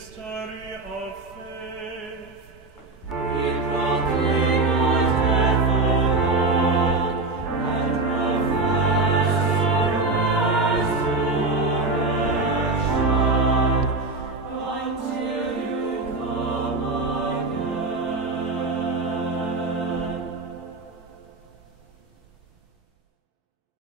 mystery of faith.